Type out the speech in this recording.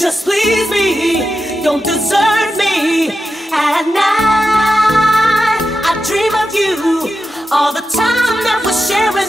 Just please me, don't desert me. At night, I dream of you. All the time that we're sharing.